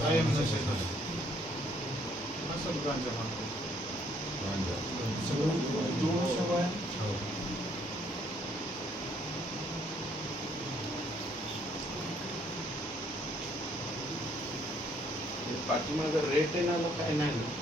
कायम नशेत असं गांजा मारतो सगळं पाठीमाग रेट आहे ना काय नाही. ना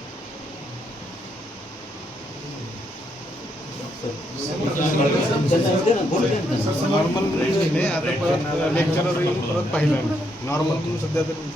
नॉर्मल नाही आता परत लेक्चरर येऊन परत पाहिलं नॉर्मल सध्या तरी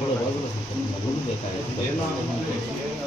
हे. हे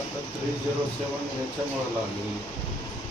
आता थ्री झिरो सेवन ह्याच्यामुळे लागली.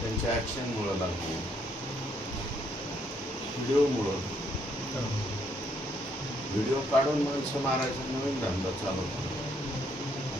त्यांच्या ॲक्शनमुळं लागली. व्हिडिओमुळं व्हिडिओ काढून माणसं मारायचा नवीन धंदा चालू.